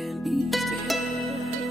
band, be Band.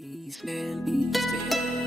East End, East.